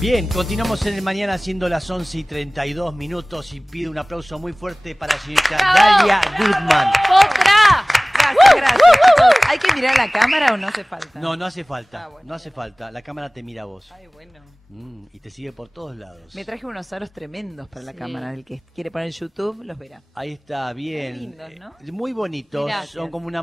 Bien, continuamos en el mañana siendo las 11 y 32 minutos y pido un aplauso muy fuerte para la señorita Dalia Goodman. ¡Otra! Gracias, gracias. chicos. ¿Hay que mirar la cámara o no hace falta? No, no hace falta, Ah, bueno. no hace falta. La cámara te mira a vos Ay, bueno. Mm, y te sigue por todos lados. Me traje unos aros tremendos para la Sí. cámara. El que quiere poner YouTube los verá. Ahí está, bien. Qué lindos, ¿no? Eh, Muy bonitos, Gracias. son como una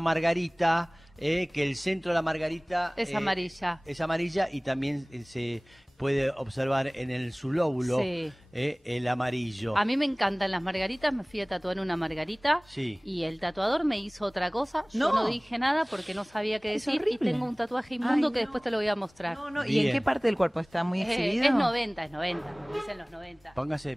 margarita, eh, que el centro de la margarita Es eh, amarilla. Es amarilla y también eh, se puede observar en el su lóbulo Sí. eh, el amarillo. A mí me encantan las margaritas, me fui a tatuar una margarita Sí. y el tatuador me hizo otra cosa. Yo No. dije nada porque no sabía qué Es decir y tengo un tatuaje inmundo Ay, que no. después te lo voy a mostrar. No, no. ¿Y Bien. en qué parte del cuerpo está muy Eh, exhibido? es 90, es 90, me dicen los 90. Póngase de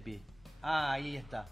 pie. Ah, ahí está.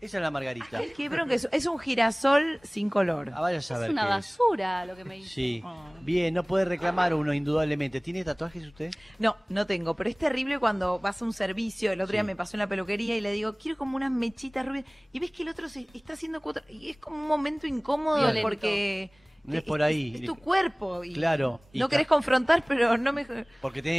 Esa es la margarita. Ay, qué bronca, es, es un girasol sin color. Ah, vaya a saber Es una qué es. basura lo que me. Sí. Ah. Bien, no puede reclamar uno indudablemente. ¿Tiene tatuajes usted? No, no tengo, pero es terrible cuando vas a un servicio. El otro día me pasó en la peluquería y le digo, quiero como unas mechitas rubias. Y ves que el otro se está haciendo cuatro. Y es como un momento incómodo Violento. porque. No es por ahí. Es, tu cuerpo. Y Claro, y no querés confrontar, pero no me. Porque tiene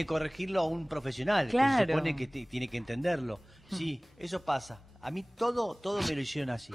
que corregirlo a un profesional. Que Claro. se supone que tiene que entenderlo. Sí, eso pasa. A mí todo, todo me lo hicieron así.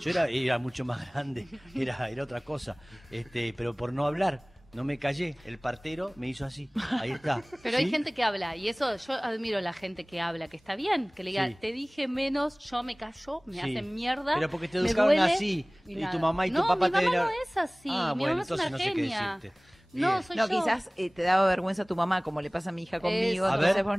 Yo era, era mucho más grande, era, era otra cosa. Este, pero por no hablar, no me callé. El partero me hizo así. Ahí está. Pero hay gente que habla y eso yo admiro a la gente que habla, que está bien, que le diga, Sí. te dije menos, yo me callo, me Sí. hacen mierda. Pero porque te educaron así, y tu mamá y tu no, papá mi te mamá dieron- no es así, Ah, mi bueno, mamá es entonces una no sé qué decirte. No, soy No, yo. quizás eh, te daba vergüenza a tu mamá, como le pasa a mi hija conmigo. Entonces vos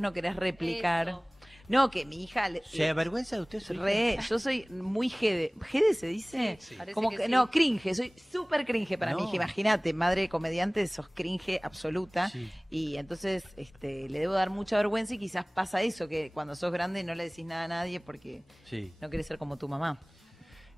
no querés replicar. Eso. No, que mi hija. le- ¿Se avergüenza de usted? Re, yo soy muy jede. ¿Jede se dice? Sí, Como que que, sí. no, cringe, soy súper cringe para No. mi hija. Imagínate, madre de comediante, sos cringe absoluta. Sí. Y entonces este, le debo dar mucha vergüenza y quizás pasa eso, que cuando sos grande no le decís nada a nadie porque Sí. no querés ser como tu mamá.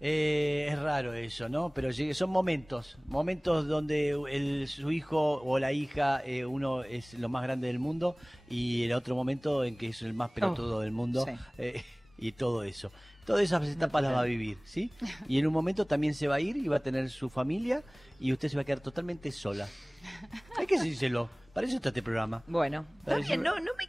Eh, es raro eso, ¿no? Pero son momentos, momentos donde el, su hijo o la hija, eh, uno es lo más grande del mundo y el otro momento en que es el más pelotudo Oh, del mundo sí. eh, y todo eso. Todas esas etapas las va a vivir, ¿sí? Y en un momento también se va a ir y va a tener su familia y usted se va a quedar totalmente sola. Hay que decírselo. Para eso está este programa. Bueno, yo- no, no me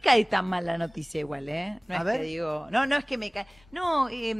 cae tan mal la noticia igual, ¿eh? No A es ver. que digo, no, no es que me cae. No, eh,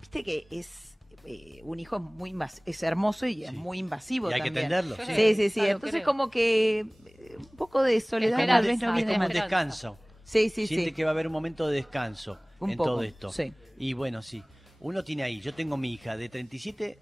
viste que es eh, un hijo es muy invas- es hermoso y es Sí. muy invasivo Y hay que también. entenderlo. Sí. Sí. Sí, sí, sí. Claro, Entonces creo. como que eh, un poco de soledad tal vez no es viene como un descanso. Sí, sí, Siente sí. que va a haber un momento de descanso Un en poco, todo esto. sí. Y bueno, sí. Uno tiene ahí, yo tengo mi hija de 37,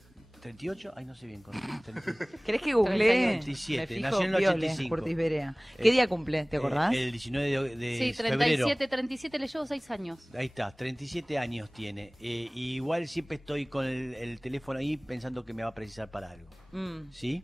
38, ay no sé bien, con 30, ¿Querés que googleé? 37, Me nació en el Viole, 85. Curtis Berea. ¿Qué Eh, día cumple? ¿Te acordás? eh, el 19 de, de Sí, febrero. 37, 37 le llevo 6 años. Ahí está, 37 años tiene. Eh, y igual siempre estoy con el, el teléfono ahí pensando que me va a precisar para algo. Mm. ¿Sí?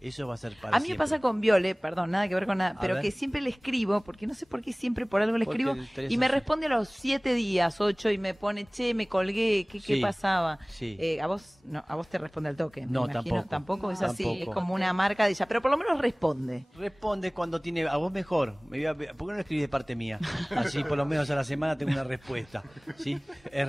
Eso va a ser para A mí me pasa con Viole, perdón, nada que ver con nada, A pero ver. que siempre le escribo, porque no sé por qué siempre por algo le Porque escribo, y me responde a los siete días, ocho, y me pone, che, me colgué, ¿qué, qué Sí, pasaba? sí. Eh, a vos no, a vos te responde al toque, me No, imagino, tampoco. es así, Tampoco. es como una marca de ella, pero por lo menos responde. Responde cuando tiene, a vos mejor. Me voy a- ¿Por qué no escribís de parte mía? Así por lo menos a la semana tengo una respuesta. ¿Sí? Es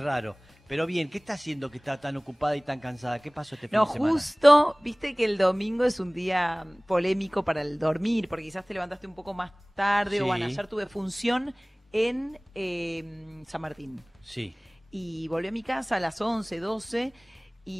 raro. Pero bien, ¿qué está haciendo que está tan ocupada y tan cansada? ¿Qué pasó este fin No, de semana? justo, viste que el domingo es un día polémico para el dormir, porque quizás te levantaste un poco más tarde o Sí. bueno, ayer tuve función en eh, San Martín. Sí. y volví a mi casa a las 11, 12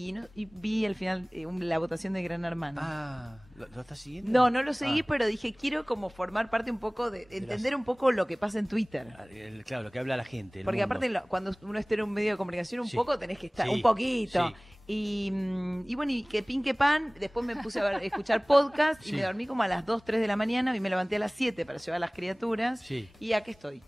y, no- y vi al final eh, un- la votación de Gran Hermano. Ah, ¿lo, lo estás siguiendo? No, no lo seguí, Ah, pero dije, quiero como formar parte un poco de, entender un poco lo que pasa en Twitter. el- claro, lo que habla la gente. el Porque mundo. aparte lo- cuando uno está en un medio de comunicación un Sí. poco tenés que estar, Sí, un poquito. sí. Y, mm, y bueno, y que pin que pan, después me puse a ver- escuchar podcast y Sí. me dormí como a las 2, 3 de la mañana y me levanté a las 7 para llevar a las criaturas. Sí. Y aquí estoy.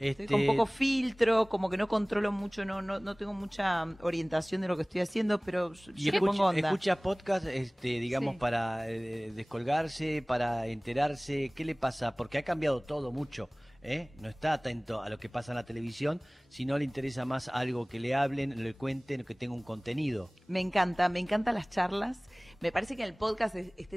Este, Estoy con poco filtro, como que no controlo mucho, no, no, no tengo mucha orientación de lo que estoy haciendo, pero y yo escucha, onda. escucha podcast, este, digamos, Sí. para eh, descolgarse, para enterarse. ¿Qué le pasa? Porque ha cambiado todo mucho. ¿eh? No está atento a lo que pasa en la televisión, sino le interesa más algo que le hablen, le cuenten, que tenga un contenido. Me encanta, me encantan las charlas. Me parece que en el podcast es- esté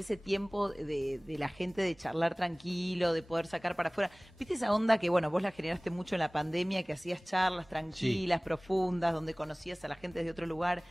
ese tiempo de, de la gente de charlar tranquilo, de poder sacar para afuera. ¿Viste esa onda que, bueno, vos la generaste mucho en la pandemia, que hacías charlas tranquilas, profundas, donde conocías a la gente desde otro lugar?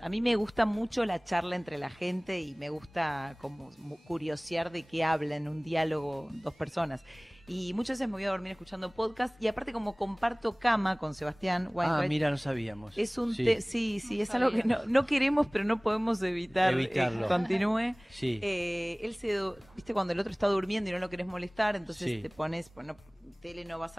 A mí me gusta mucho la charla entre la gente y me gusta como curiosear de qué hablan, un diálogo, dos personas. Y muchas veces me voy a dormir escuchando podcast. Y aparte, como comparto cama con Sebastián Ah, Weinreich, mira, no sabíamos. es un Sí. te- sí, sí, No es algo que no, no queremos, pero no podemos evitar eh, Evitarlo. que continúe. Sí. Eh, él se, viste, cuando el otro está durmiendo y no lo querés molestar, entonces Sí. te pones, bueno, tele no vas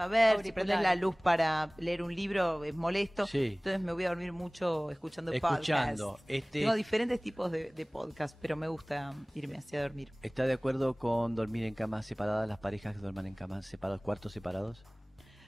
a ver, si prendes la luz para leer un libro es molesto. Sí. Entonces me voy a dormir mucho escuchando, Escuchando, podcasts. este- Tengo diferentes tipos de, de podcasts, pero me gusta irme hacia dormir. ¿Está de acuerdo con dormir en camas separadas, las parejas que duerman en camas separados, cuartos separados?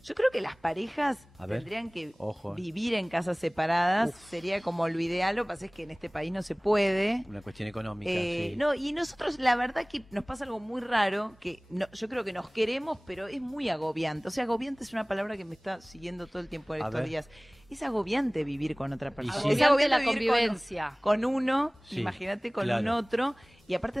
Yo creo que las parejas A ver. tendrían que Ojo, eh. vivir en casas separadas, Uf. sería como lo ideal, lo que pasa es que en este país no se puede. Una cuestión económica, Eh, sí. No, y nosotros la verdad que nos pasa algo muy raro, que no, yo creo que nos queremos, pero es muy agobiante. O sea, agobiante es una palabra que me está siguiendo todo el tiempo en A estos ver. días. Es agobiante vivir con otra persona. sí. Es Agobiante la vivir con- convivencia. Con, uno, Sí, imagínate con claro. un otro. Y aparte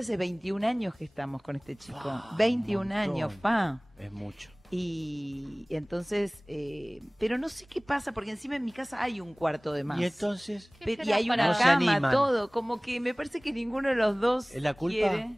hace 21 años que estamos con este chico. Fa, un 21 años, fa. Es mucho. Y entonces, eh, pero no sé qué pasa, porque encima en mi casa hay un cuarto de más. Y entonces, ¿Qué Pe- y hay una No cama, todo, como que me parece que ninguno de los dos ¿Es la culpa? quiere.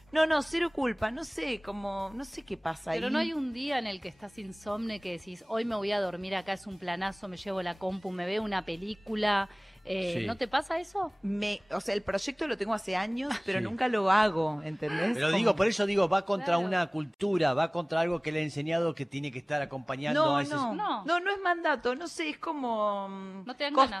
No, no, cero culpa, no sé, como, no sé qué pasa Pero ahí. no hay un día en el que estás insomne que decís, hoy me voy a dormir acá, es un planazo, me llevo la compu, me veo una película. Eh, Sí. ¿No te pasa eso? Me, o sea, el proyecto lo tengo hace años, pero Sí. nunca lo hago, ¿entendés? pero digo, por eso digo, va contra Claro. una cultura, va contra algo que le he enseñado que tiene que estar acompañando No, a ese... no, No. no, no es mandato, no sé, es como mm, No te dan ganas.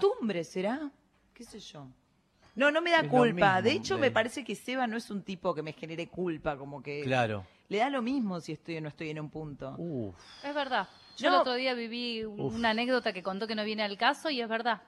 costumbre, ¿será? ¿Qué sé yo? No, no me da Es culpa. de hecho, de- me parece que Seba no es un tipo que me genere culpa, como que Claro. le da lo mismo si estoy o no estoy en un punto. Uf. Es verdad. Yo No. el otro día viví Uf. una anécdota que contó que no viene al caso y es verdad.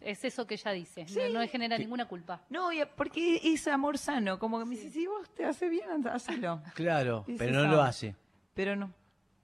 Es eso que ella dice. No, no le genera ¿Qué? ninguna culpa. No, porque es amor sano, como que me dice, si vos te hace bien, anda, hacelo. Claro, Es pero no lo hace. Pero no.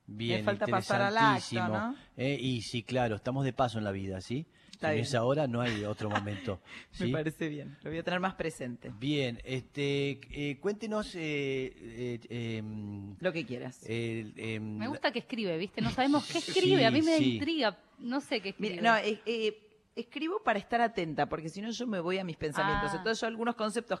Bien, falta pasar al acto, interesantísimo. ¿no? Eh, y sí, claro, estamos de paso en la vida, ¿sí? Está en bien. esa hora no hay otro momento. ¿sí? Me parece bien. Lo voy a tener más presente. Bien, este, eh, cuéntenos eh, eh, em, Lo que quieras. em, Me gusta que escribe, ¿viste? No sabemos qué escribe. a mí me sí. intriga. No sé qué escribe. Mira, no, eh, eh, escribo para estar atenta, porque si no yo me voy a mis pensamientos. Ah. Entonces yo algunos conceptos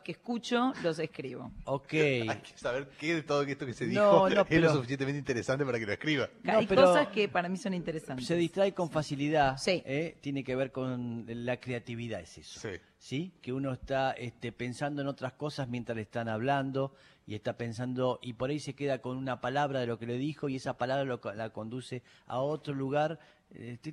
que escucho los escribo. Ok. Hay que saber qué de todo esto que se dijo No, no, es pero- lo suficientemente interesante para que lo escriba. No, Hay pero- cosas que para mí son interesantes. Se distrae con facilidad. Sí. ¿eh? Tiene que ver con la creatividad, es eso. Sí. ¿Sí? Que uno está este, pensando en otras cosas mientras le están hablando y está pensando, y por ahí se queda con una palabra de lo que le dijo y esa palabra lo la conduce a otro lugar. Eh, Estoy,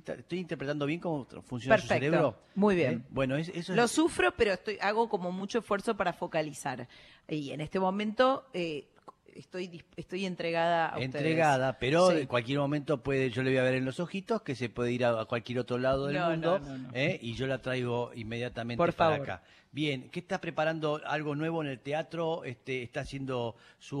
ta- estoy interpretando bien cómo funciona su cerebro. Muy bien. ¿Eh? Bueno, es- eso Lo es. sufro, pero estoy hago como mucho esfuerzo para focalizar. Y en este momento eh, estoy dis- estoy entregada a ustedes. entregada, pero Sí. en cualquier momento puede, yo le voy a ver en los ojitos que se puede ir a, a cualquier otro lado del No, mundo no, no, no. ¿eh? y yo la traigo inmediatamente Por para favor. acá. Bien, ¿qué está preparando? ¿Algo nuevo en el teatro? Este, ¿Está haciendo su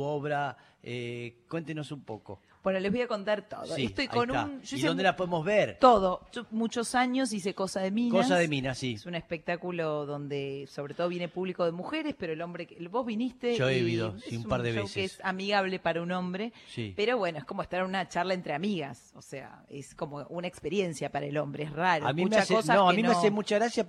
obra? Eh, cuéntenos un poco. Bueno, les voy a contar todo. Sí, Estoy con está. un. yo ¿Y dónde la podemos ver? Todo. Yo muchos años hice Cosa de Minas. Cosa de Mina, sí. Es un espectáculo donde sobre todo viene público de mujeres, pero el hombre, que- vos viniste Yo he y ido, es sí, un par de show veces. que es amigable para un hombre, Sí. pero bueno, es como estar en una charla entre amigas, o sea, es como una experiencia para el hombre, es raro. A mí, me muchas hace, cosas no, a mí me hace mucha gracia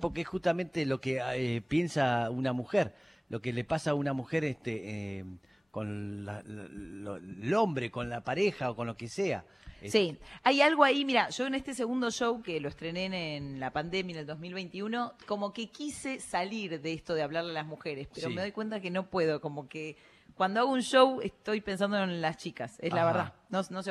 porque es justamente lo que eh, piensa una mujer, lo que le pasa a una mujer este, eh, con la- lo- el hombre, con la pareja o con lo que sea. Sí, hay algo ahí, mira, yo en este segundo show que lo estrené en, en la pandemia en el 2021, como que quise salir de esto de hablarle a las mujeres, pero Sí. me doy cuenta que no puedo, como que cuando hago un show estoy pensando en las chicas, es la Ajá. verdad, no, no se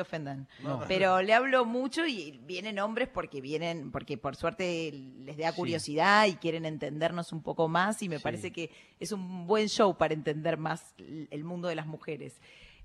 ofendan. No. Pero le hablo mucho y vienen hombres porque vienen, porque por suerte les da Sí. curiosidad y quieren entendernos un poco más y me Sí. parece que es un buen show para entender más el el mundo de las mujeres.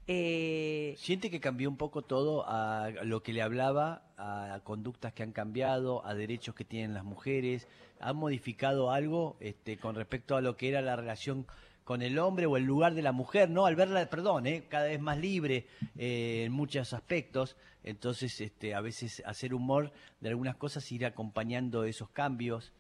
Eh, ¿Siente que cambió un poco todo a lo que le hablaba, a conductas que han cambiado, a derechos que tienen las mujeres? ¿Han modificado algo este, con respecto a lo que era la relación con el hombre o el lugar de la mujer? No, al verla, perdón, eh, cada vez más libre eh, en muchos aspectos. Entonces, este, a veces hacer humor de algunas cosas, ir acompañando esos cambios.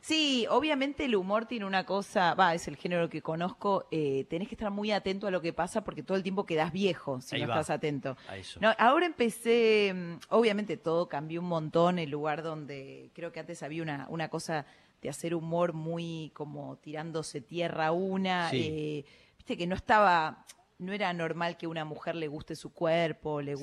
Sí, obviamente el humor tiene una cosa, va, es el género que conozco, eh, tenés que estar muy atento a lo que pasa porque todo el tiempo quedás viejo si Ahí no va. estás atento. A eso. No, ahora empecé, mm, obviamente todo cambió un montón, el lugar donde creo que antes había una, una cosa de hacer humor muy como tirándose tierra una, Sí. eh, viste que no estaba, no era normal que una mujer le guste su cuerpo, le Sí.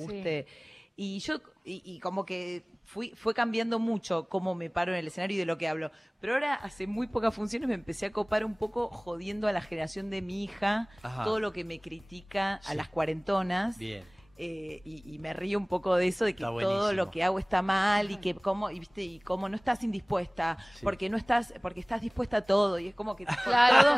guste... Y yo, y, y como que fui, fue cambiando mucho cómo me paro en el escenario y de lo que hablo. Pero ahora, hace muy pocas funciones, me empecé a copar un poco jodiendo a la generación de mi hija, Ajá. todo lo que me critica a las cuarentonas. Bien. Eh, y, y me río un poco de eso, de que todo lo que hago está mal y que cómo, y viste, y cómo no estás indispuesta, Sí. porque no estás, porque estás dispuesta a todo, y es como que Claro, todo-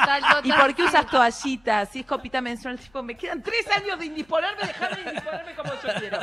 total. ¿Y por qué usas toallitas? Si es copita menstrual, tipo, me quedan tres años de indisponerme, dejarme indisponerme como yo quiero.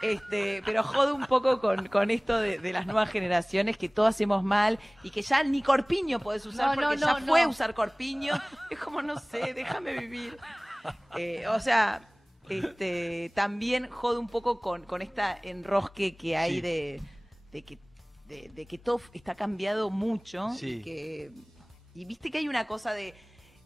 Este, pero jodo un poco con, con esto de, de las nuevas generaciones, que todo hacemos mal y que ya ni corpiño podés usar No, no, porque no, ya fue no. usar corpiño. Es como, no sé, déjame vivir. Eh, o sea, este, también jode un poco con, con esta enrosque que hay Sí. de, de que de, de que todo está cambiado mucho Sí. y que y viste que hay una cosa de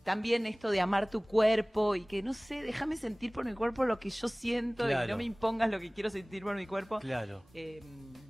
también esto de amar tu cuerpo y que no sé, déjame sentir por mi cuerpo lo que yo siento y Claro. no me impongas lo que quiero sentir por mi cuerpo. Claro. Eh,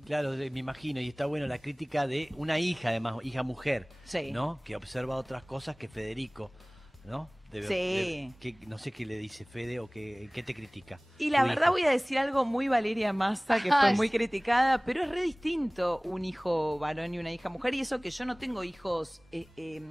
Claro, me imagino, y está bueno la crítica de una hija, además, hija mujer, Sí. ¿no? Que observa otras cosas que Federico, ¿no? Debe- Sí. que, no sé qué le dice Fede o qué, qué te critica. Y la verdad hijo. voy a decir algo muy Valeria Massa, que fue muy criticada, pero es re distinto un hijo varón y una hija mujer, y eso que yo no tengo hijos eh, eh,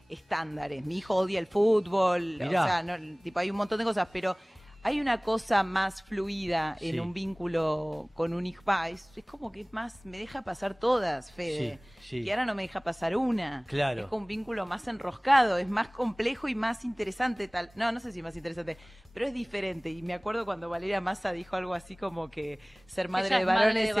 estándares. Mi hijo odia el fútbol, Mirá. o sea, no, tipo, hay un montón de cosas, pero hay una cosa más fluida en Sí. un vínculo con un hijo. Es, es como que es más, me deja pasar todas, Fede. Sí, sí. Y ahora no me deja pasar una. Claro. Es como un vínculo más enroscado, es más complejo y más interesante. tal No, no sé si más interesante, pero es diferente. Y me acuerdo cuando Valeria Massa dijo algo así como que ser madre Ella de madre varones de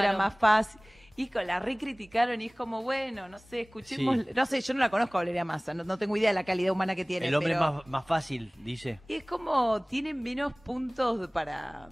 era más fácil. Y con la recriticaron y es como, bueno, no sé, escuchemos. Sí. No sé, yo no la conozco a Valeria Massa, no, no tengo idea de la calidad humana que tiene. El hombre pero- más, más fácil, dice. y es como, tienen menos puntos para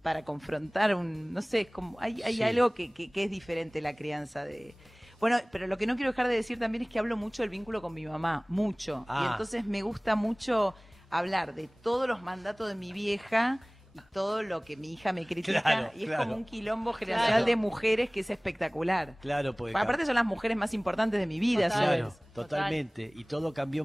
para confrontar un, no sé, es como, hay, hay Sí. algo que, que, que es diferente la crianza de... Bueno, pero lo que no quiero dejar de decir también es que hablo mucho del vínculo con mi mamá, mucho. Ah. Y entonces me gusta mucho hablar de todos los mandatos de mi vieja y todo lo que mi hija me critica. Claro, y es claro. como un quilombo generacional Claro. de mujeres que es espectacular. Claro, porque... Aparte son las mujeres más importantes de mi vida, Total. ¿sabes? Claro, totalmente. Y todo cambió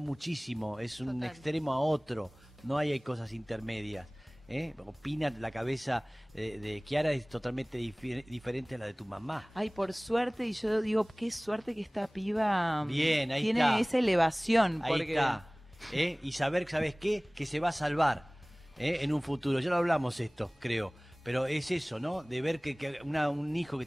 muchísimo. Es un Total. extremo a otro. No hay, hay cosas intermedias. ¿eh? Opina la cabeza eh, de Kiara es totalmente difi- diferente a la de tu mamá. Ay, por suerte, y yo digo, qué suerte que esta piba mm, Bien, ahí tiene está. esa elevación. Ahí porque... está. ¿eh? Y saber, ¿sabes qué? Que se va a salvar ¿eh? en un futuro. Ya lo hablamos esto, creo. Pero es eso, ¿no? De ver que, un hijo que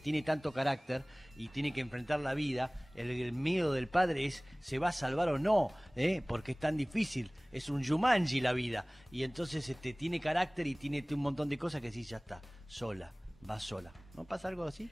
tiene tanto carácter y tiene que enfrentar la vida, el, miedo del padre es, ¿se va a salvar o no? ¿eh? Porque es tan difícil. Es un Jumanji la vida. Y entonces este, tiene carácter y tiene un montón de cosas que sí, ya está. Sola. Va sola. ¿No pasa algo así?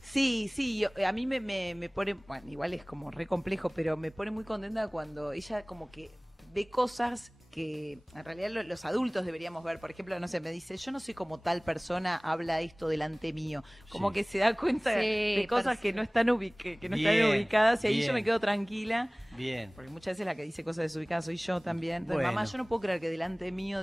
Sí, sí, yo- a mí me, me, me pone, bueno, igual es como re complejo, pero me pone muy contenta cuando ella como que ve cosas que en realidad lo- los adultos deberíamos ver. Por ejemplo, no sé, me dice, yo no sé cómo tal persona habla esto delante mío. Como Sí. que se da cuenta Sí, de cosas que no están, ubique- que no Bien, están ubicadas y ahí yo me quedo tranquila. Bien. Porque muchas veces la que dice cosas desubicadas soy yo también. Entonces, Bueno. mamá, yo no puedo creer que delante mío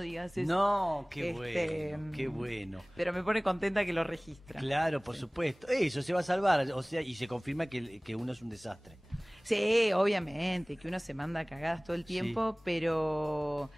digas eso. No, qué Este, bueno, qué bueno. Pero me pone contenta que lo registra. Claro, por supuesto. Eso se va a salvar, o sea, y se confirma que, que uno es un desastre. Sí, obviamente, que uno se manda cagadas todo el tiempo, pero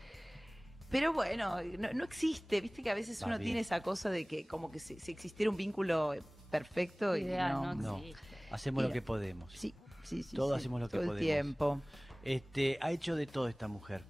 pero bueno, no, no existe, viste que a veces Está uno bien. tiene esa cosa de que como que si, si existiera un vínculo perfecto y Ideal, no, no No, existe. hacemos lo que podemos. Sí, sí, sí. Todos sí, hacemos lo que todo podemos. el tiempo. Este, ha hecho de todo esta mujer,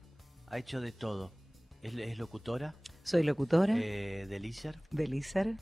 ha hecho de todo. Es, es locutora Soy locutora eh, de Lícer. de Lícer.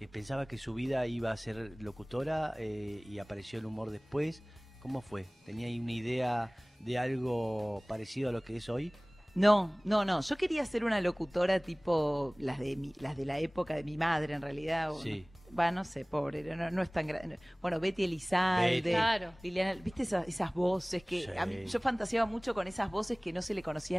Eh, pensaba que su vida iba a ser locutora eh, y apareció el humor después. ¿Cómo fue? ¿Tenía ahí una idea de algo parecido a lo que es hoy? No, no, no. Yo quería ser una locutora tipo las de mi- las de la época de mi madre, en realidad. Sí. Va, no sé, pobre, no, no es tan grande. Bueno, Betty Elizalde, Betty. Claro. Liliana, ¿viste esas, esas voces que Sí. a mí, yo fantaseaba mucho con esas voces que no se le conocía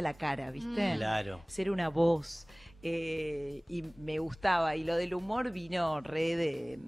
la cara, ¿viste? Mm. Claro. Ser una voz. eh, y me gustaba. Y lo del humor vino re de,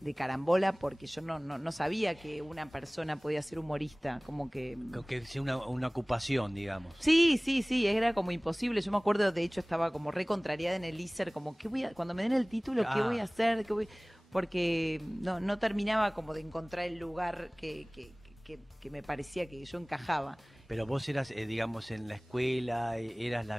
de carambola porque yo no, no, no sabía que una persona podía ser humorista. Como que. Que sea una, una ocupación, digamos. Sí, sí, sí, era como imposible. Yo me acuerdo, de hecho, estaba como re contrariada en el ISER, como, ¿qué voy a, cuando me den el título, ¿qué Ah. voy a hacer? ¿Qué voy-?" Porque no, no terminaba como de encontrar el lugar que, que, que, que me parecía que yo encajaba. Pero vos eras, eh, digamos, en la escuela, eh, eras la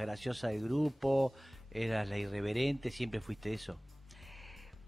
graciosa del grupo, eras la irreverente, siempre fuiste eso.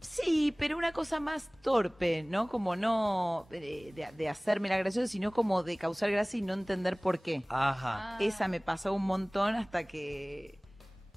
Sí, pero una cosa más torpe, ¿no? Como no eh, de, de hacerme la graciosa, sino como de causar gracia y no entender por qué. Ajá. Ah. Esa me pasó un montón hasta que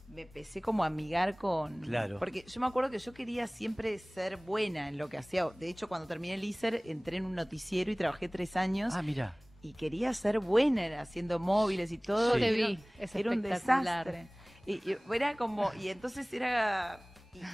me empecé como a amigar con... Claro. Porque yo me acuerdo que yo quería siempre ser buena en lo que hacía. De hecho, cuando terminé el ISER, entré en un noticiero y trabajé tres años. Ah, mira. y quería ser buena en haciendo móviles y todo. Yo te vi, es era un desastre. Y, y era como, y entonces era,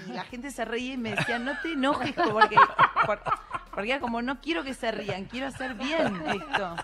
y, y la gente se reía y me decía, no te enojes, porque, por- porque era como, no quiero que se rían, quiero hacer bien esto.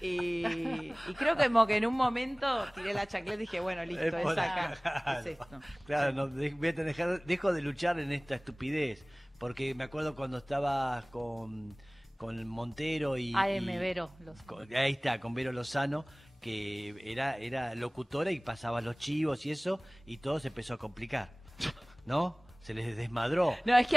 Y, y creo que como que en un momento tiré la chancleta y dije, bueno, listo, Es acá, acá. es esto. Claro, no, de- voy a dejar- dejo de luchar en esta estupidez. Porque me acuerdo cuando estaba con, con Montero y. AM y- Vero. Los... con- ahí está, con Vero Lozano, que era, era locutora y pasaba los chivos y eso, y todo se empezó a complicar. ¿No? Se les desmadró. No, es que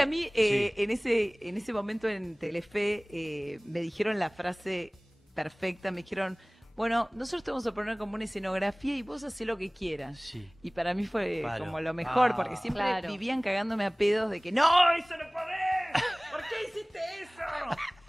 a mí eh, Sí. en ese en ese momento en Telefe eh, me dijeron la frase perfecta, me dijeron, bueno, nosotros te vamos a poner como una escenografía y vos hacés lo que quieras. Sí. Y para mí fue Claro. como lo mejor, Ah. porque siempre Claro. vivían cagándome a pedos de que, no, eso no podés, ¿por qué hiciste eso?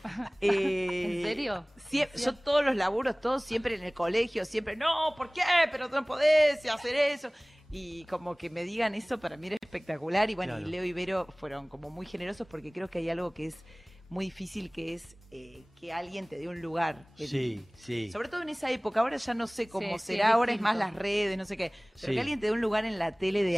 Eh, ¿En serio? sie- yo todos los laburos, todos siempre en el colegio, siempre, no, ¿por qué? Pero no podés hacer eso. Y como que me digan eso para mí era espectacular. Y bueno, Claro. y Leo y Vero fueron como muy generosos porque creo que hay algo que es muy difícil, que es eh, que alguien te dé un lugar. en- Sí, sí. Sobre todo en esa época, ahora ya no sé cómo Sí, será, ahora es más las redes, no sé qué. Pero Sí. que alguien te dé un lugar en la tele de Sí,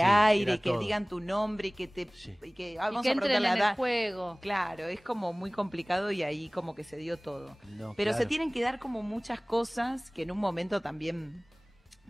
aire, y que todo. digan tu nombre y que te Sí. y que ah, Y vamos que a entren preguntar la en el juego. Claro, es como muy complicado y ahí como que se dio todo. No, Pero se tienen que dar como muchas cosas que en un momento también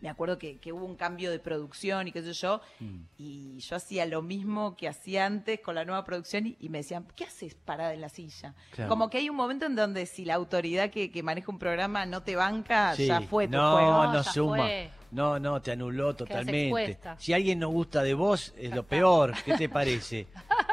me acuerdo que, que hubo un cambio de producción y qué sé yo, Mm. y yo hacía lo mismo que hacía antes con la nueva producción y, y me decían, ¿qué haces parada en la silla? Claro. Como que hay un momento en donde si la autoridad que, que maneja un programa no te banca, Sí. ya fue tu no, juego. No, No, suma. fue. No, no, te anuló totalmente. Si alguien no gusta de vos, es lo peor. ¿Qué te parece?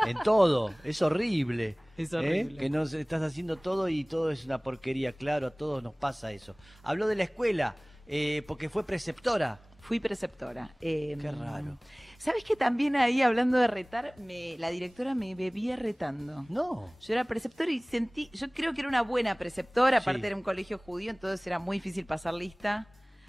En todo. Es horrible. Es ¿eh? horrible. Que nos estás haciendo todo y todo es una porquería. Claro, a todos nos pasa eso. Habló de la escuela, eh, porque fue preceptora. Fui preceptora. Eh, Qué raro. ¿Sabes que también ahí, hablando de retar, me, la directora me bebía retando? No. Yo era preceptora y sentí, yo creo que era una buena preceptora, aparte Sí. era un colegio judío, entonces era muy difícil pasar lista.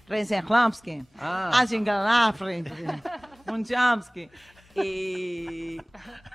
Rensenhlamsky, Ah. Angengalafre, un Chamsky. Eh,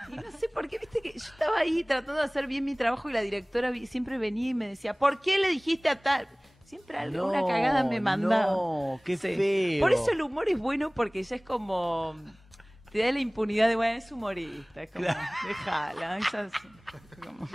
y no sé por qué, viste que yo estaba ahí tratando de hacer bien mi trabajo y la directora siempre venía y me decía, ¿por qué le dijiste a tal? Siempre alguna No, cagada me mandaba. no, qué Sí. feo. Por eso el humor es bueno porque ya es como te da la impunidad de bueno, es humorista, es como Claro. déjala, como-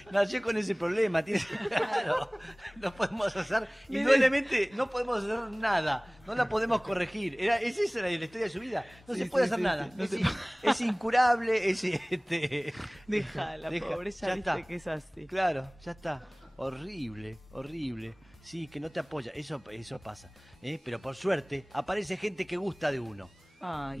Nació con ese problema. tiene- Claro. No podemos hacer. Indudablemente no podemos hacer nada. No la podemos corregir. Era, es esa la historia de su vida. No Sí, se puede sí, hacer sí, nada. no es, se in- es incurable. Es, este, Déjala, Deja, pobre, ya ya viste está. que es así. Claro, ya está. Horrible, horrible. Sí, que no te apoya. Eso, eso pasa. ¿eh? Pero por suerte aparece gente que gusta de uno. Ay,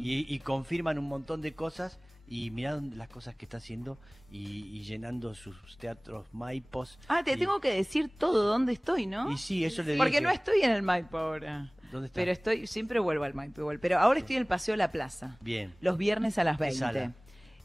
Y, y confirman un montón de cosas y miran las cosas que está haciendo y, y llenando sus teatros maipos. Ah, te y- tengo que decir todo dónde estoy, ¿no? Y sí, eso le Porque dije. no estoy en el Maipo ahora. ¿Dónde está? Pero estoy, siempre vuelvo al Maipo igual. Pero ahora estoy en el Paseo de la Plaza. Bien, Los viernes a las ¿Qué 20.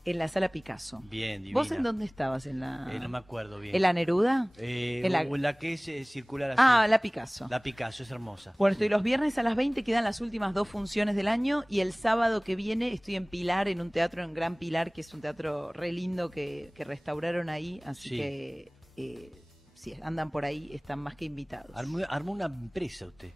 En la sala Picasso. bien, divina. ¿Vos en dónde estabas? ¿En la, Eh, no me acuerdo bien. ¿En la Neruda? Eh, en la- o la que es eh, circular así. Ah, la Picasso. La Picasso, es hermosa. Bueno, estoy los viernes a las 20, quedan las últimas dos funciones del año y el sábado que viene estoy en Pilar, en un teatro en Gran Pilar, que es un teatro re lindo que, que restauraron ahí, así Sí. que eh, si andan por ahí están más que invitados. Armó, armó una empresa usted.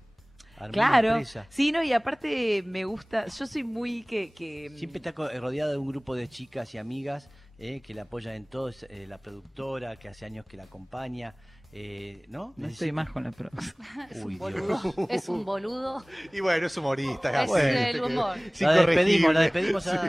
Claro, empresa. sí, no, y aparte me gusta, yo soy muy que... que Siempre está co- rodeada de un grupo de chicas y amigas eh, que la apoyan en todo. Eh, la productora, que hace años que la acompaña. eh, ¿No? No estoy más con la producción. Es Uy, un boludo. Es un boludo. Y bueno, es humorista. Es bueno, el que- humor. es La despedimos, la despedimos a...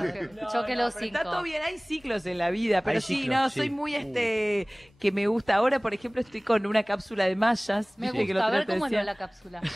Choque los pero cinco. Está todo bien, hay ciclos en la vida, pero Hay sí, ciclos, no, sí. soy muy Uh. este que me gusta. Ahora, por ejemplo, estoy con una cápsula de mallas. Me que gusta. A ver cómo es la cápsula.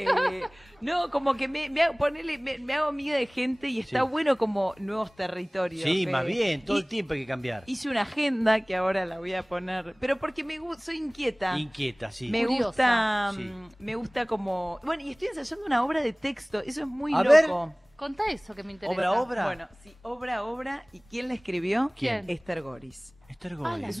Eh, no, como que me, me hago, ponele, me, me hago amiga de gente y está Sí. bueno como nuevos territorios. Sí, eh. más bien, todo Y el tiempo hay que cambiar. Hice una agenda que ahora la voy a poner, pero porque me soy inquieta. Inquieta, sí. Me Curiosa. gusta, Sí. mm, me gusta como, bueno, y estoy ensayando una obra de texto, eso es muy A loco. Contá eso que me interesa. Obra, obra. Bueno, sí, obra, obra, ¿y quién la escribió? ¿Quién? Esther Goris. Esther Ah, Goris, la Es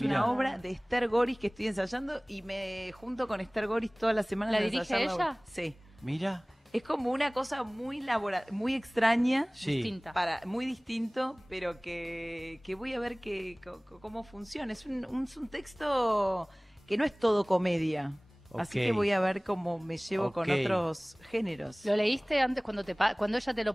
una obra de Esther Goris que estoy ensayando y me junto con Esther Goris todas las semanas. ¿La dirige la ella? Sí. Mira, Es como una cosa muy labora muy extraña, sí. Distinta. para muy distinto, pero que, que voy a ver que, cómo funciona. Es un, un- es un texto que no es todo comedia. Así que voy a ver cómo me llevo con otros géneros. ¿Lo leíste antes cuando te cuando ella te lo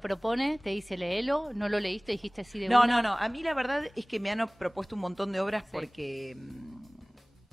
propone? Te dice léelo, ¿no lo leíste? Dijiste sí de No, una? no, no. A mí la verdad es que me han propuesto un montón de obras Sí. porque...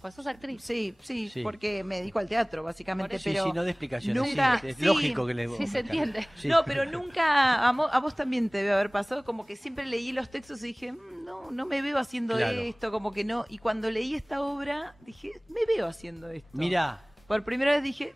Pues sos actriz. Sí, sí, Sí. porque me dedico al teatro, básicamente. Sí, pero sí, no de explicaciones. nunca- sí, es sí. lógico que le Sí, se entiende. Sí. No, pero nunca, a, mo- a vos también te debe haber pasado, como que siempre leí los textos y dije, "Mm, no, no me veo haciendo Claro. esto, como que no. Y cuando leí esta obra, dije, me veo haciendo esto. Mira, Por primera vez dije,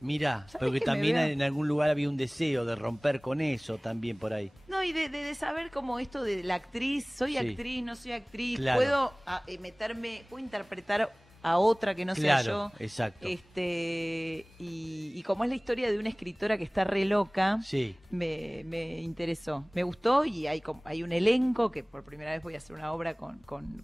mira, ¿Sabés pero que que me también veo? en algún lugar había un deseo de romper con eso también por ahí. no, y de, de- de saber como esto de la actriz, soy Sí. actriz, no soy actriz, Claro. puedo ah, eh, meterme, puedo interpretar a otra que no sea yo. exacto. Este, y, y como es la historia de una escritora que está re loca, Sí, me, me interesó. Me gustó y hay, un elenco, que por primera vez voy a hacer una obra con, con,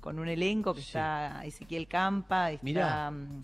con un elenco, que Sí. está Ezequiel Campa, está Mirá. mm,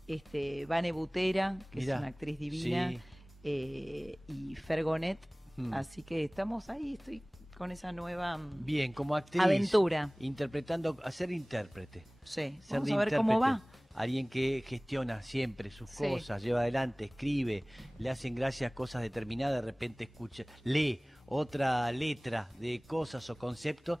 este, Vane Butera, que Mirá. es una actriz divina, Sí. eh, y Fergonet. Mm. Así que estamos ahí, estoy con esa nueva mm, bien, como actriz. aventura. Interpretando, a ser intérprete. Sí. ser Vamos a ver cómo va. Alguien que gestiona siempre sus Sí. cosas, lleva adelante, escribe, le hacen gracias cosas determinadas, de repente escucha, lee otra letra de cosas o conceptos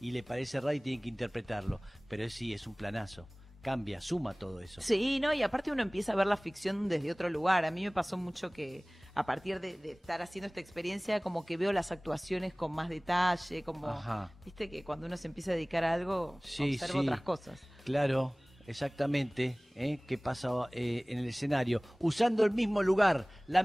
y le parece raro y tiene que interpretarlo. Pero sí, es un planazo. Cambia, suma todo eso. Sí, no, y aparte uno empieza a ver la ficción desde otro lugar. A mí me pasó mucho que a partir de, de estar haciendo esta experiencia, como que veo las actuaciones con más detalle, como, Ajá. viste que cuando uno se empieza a dedicar a algo, Sí, observa sí. otras cosas. Claro, exactamente. ¿eh? ¿Qué pasa eh, en el escenario? Usando el mismo lugar, la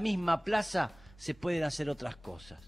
misma plaza, se pueden hacer otras cosas.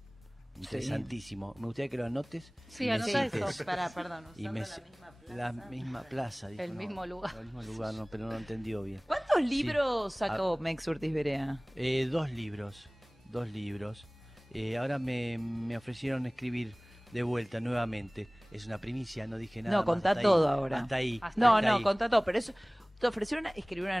Interesantísimo. Me gustaría que lo anotes. Sí, anota eso. Pará, perdón, Y usando me- la misma. La misma plaza. dijo, El no, mismo lugar. El mismo lugar, no, pero no entendió bien. ¿Cuántos libros sacó Mex Urtiz Berea? Eh, dos libros, dos libros. Eh, ahora me, me ofrecieron escribir de vuelta nuevamente. Es una primicia, no dije nada. No, contá ahí, todo ahora. Hasta ahí. Hasta No, hasta no, ahí. contá todo, pero eso, ¿te ofrecieron escribir una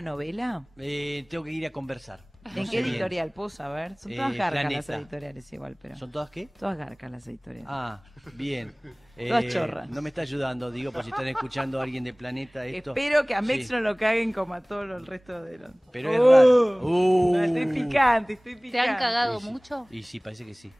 novela? Eh, tengo que ir a conversar. ¿En qué bien. editorial? ¿Puedo saber? Son Eh, todas garcas las editoriales igual, pero... ¿Son todas qué? Todas garcas las editoriales. Ah, bien. Todas chorras. No me está ayudando, digo, por si están escuchando a alguien de Planeta esto. Espero que a Mex Sí. no lo caguen como a todo el resto de los... Pero es Uh, raro. Uh. no, estoy picante, estoy picante. ¿Te han cagado mucho? Y sí, parece que sí.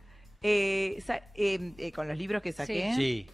Eh, sa- eh, eh, con los libros que saqué. Sí.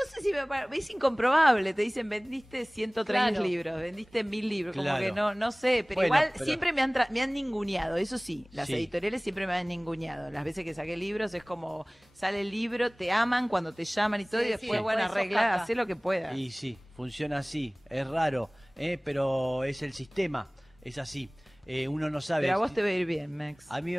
No sé si me pa- es incomprobable. Te dicen vendiste 103 Claro. libros, vendiste mil libros, como que no, no sé, pero Bueno, igual pero- siempre me han tra- me han ninguneado, eso sí, las Sí. editoriales siempre me han ninguneado. Las veces que saqué libros es como sale el libro, te aman cuando te llaman y todo Sí, y sí, después después bueno, arreglar, hacer lo que puedas. Y sí, funciona así. Es raro, ¿eh? pero es el sistema. Es así. Eh, uno no sabe. Pero a vos te va a ir bien, Max. A mí me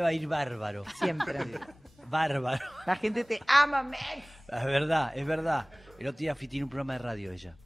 va a ir bárbaro. Siempre. Bárbaro. La gente te ama, Max. Es verdad, es verdad. El otro día tiene un programa de radio ella.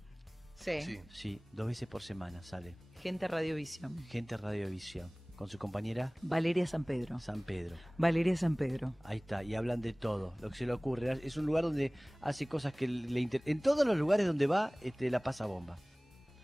Sí. Sí. Sí, dos veces por semana sale. Gente Radiovisión. Gente Radiovisión. Con su compañera Valeria San Pedro. San Pedro. Valeria San Pedro. Ahí está, y hablan de todo, lo que se le ocurre. Es un lugar donde hace cosas que le inter... En todos los lugares donde va, este, la pasa bomba.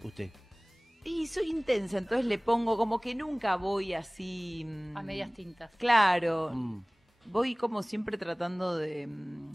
Usted. Y soy intensa, entonces le pongo como que nunca voy así. mm, A medias tintas. Claro. Mm, Voy como siempre tratando de, mm,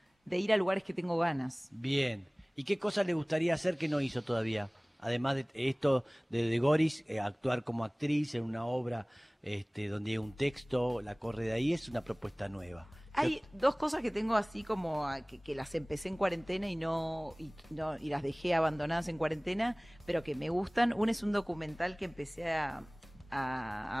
de ir a lugares que tengo ganas. bien. ¿Y qué cosas le gustaría hacer que no hizo todavía? Además de esto de, de Goris, eh, actuar como actriz en una obra este, donde hay un texto, la corre de ahí, es una propuesta nueva. Hay dos cosas que tengo así como a- que, que las empecé en cuarentena y no, y no y las dejé abandonadas en cuarentena, pero que me gustan. Uno es un documental que empecé a, a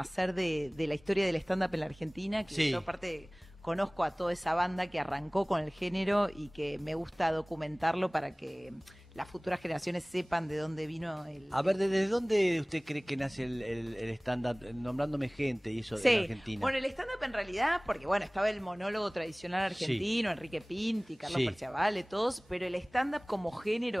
hacer de, de la historia del stand-up en la Argentina, que Sí. yo aparte conozco a toda esa banda que arrancó con el género y que me gusta documentarlo para que las futuras generaciones sepan de dónde vino el... A ver, ¿desde dónde usted cree que nace el, el- el stand-up? Nombrándome gente y eso en Argentina. Bueno, el stand-up en realidad, porque bueno, estaba el monólogo tradicional argentino, Enrique Pinti, Carlos Sí. Perciavale, todos, pero el stand-up como género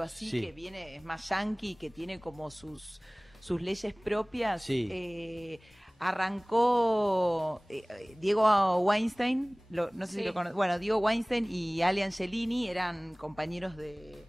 así Sí. que viene, es más yankee, que tiene como sus, sus leyes propias, Sí. eh, arrancó eh, Diego Weinstein, lo- no sé si lo cono- bueno, Diego Weinstein y Ale Angelini eran compañeros de...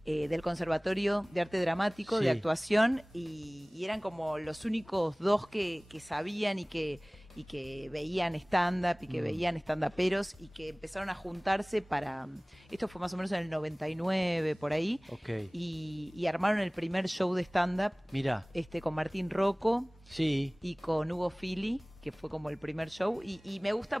eh, del Conservatorio de Arte Dramático, Sí. de actuación, y, y eran como los únicos dos que, que sabían y que, y que veían stand-up y que Mm. veían stand-uperos y que empezaron a juntarse para... Esto fue más o menos en el 99, por ahí, Ok. y, y armaron el primer show de stand-up Mira, este, con Martín Rocco sí. y con Hugo Fili, que fue como el primer show. Y, y me gusta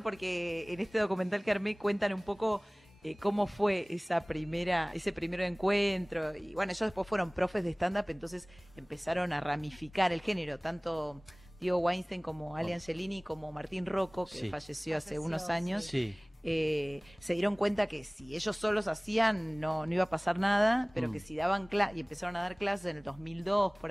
porque en este documental que armé cuentan un poco eh, cómo fue esa primera, ese primer encuentro. Y bueno, ellos después fueron profes de stand-up, entonces empezaron a ramificar el género, tanto Diego Weinstein como Ale Angelini como Martín Rocco, que Sí. falleció hace Falleció, unos años. Sí. eh, se dieron cuenta que si ellos solos hacían no, no iba a pasar nada, pero Mm. que si daban clases, y empezaron a dar clases en el 2002 por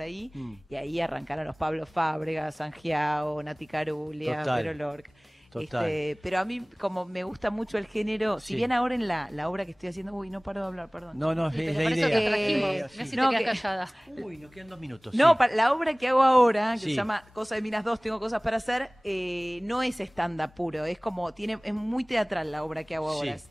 ahí, Mm. y ahí arrancaron los Pablo Fábregas, Sangiao, Nati Carulia, Total. Vero Lorca. Total. Este, pero a mí, como me gusta mucho el género, si bien ahora en la, la obra que estoy haciendo, uy, no paro de hablar, perdón. No, no, Sí, es la por idea. Eh, si no, te que- callada. Uy, nos quedan dos minutos. No, sí. pa- la obra que hago ahora, que Sí. se llama Cosa de Minas 2, tengo cosas para hacer, eh, no es stand-up puro, es como, tiene, es muy teatral la obra que hago ahora, Sí. es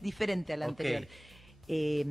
diferente a la anterior. Eh,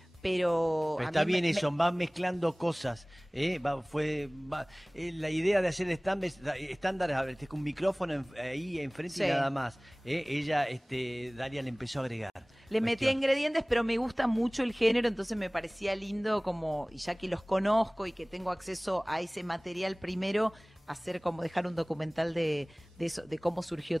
pero... Está bien me- eso, van mezclando cosas. ¿eh? Va- fue, va- eh, la idea de hacer estándar, estándar a ver, este, con un micrófono en- ahí enfrente Sí. y nada más. ¿eh? Ella, este, Daria le empezó a agregar. Le Cuestión. ingredientes, pero me gusta mucho el género, entonces me parecía lindo como, y ya que los conozco y que tengo acceso a ese material primero, hacer como dejar un documental de, de eso, de cómo surgió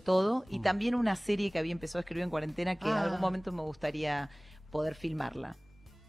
todo, y Mm. también una serie que había empezado a escribir en cuarentena que en Ah. algún momento me gustaría poder filmarla.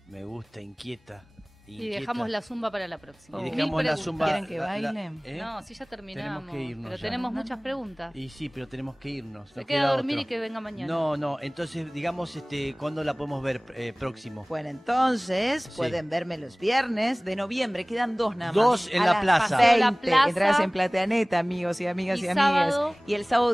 Me gusta, inquieta. Y dejamos la zumba para la próxima. Y Oh. Dejamos la zumba. ¿Quieren que la- la- bailen? ¿eh? No, sí, ya terminamos. Tenemos que irnos pero ya. tenemos No, muchas preguntas. Y sí, pero tenemos que irnos. Se no queda a dormir otro. y que venga mañana. No, no, entonces digamos, este, ¿cuándo la podemos ver eh, próximo? Bueno, entonces Sí. pueden verme los viernes de noviembre, quedan dos nada más. Dos en A la las plaza. 20, La plaza. Entradas en Plateaneta, amigos y amigas y, Y amigas. Y el sábado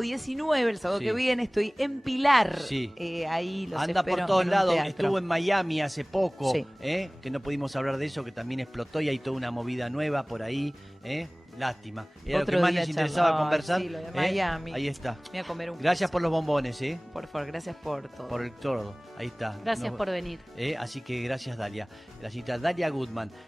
19, el sábado Sí. que viene, estoy en Pilar. Sí. Eh, ahí los Anda espero por todos lados. Estuvo en Miami hace poco, Sí. ¿eh? que no pudimos hablar de eso, que también explotó y hay toda una movida nueva por ahí. ¿eh? Lástima. Era Otro lo que más día les interesaba charlar, conversar. sí, lo de ¿eh? Miami. Ahí está. Voy a comer un Gracias queso. por los bombones, ¿eh? Por favor, gracias por todo. por el todo. Ahí está. Gracias Nos- por venir. ¿eh? Así que gracias, Dalia. La cita Dalia Goodman.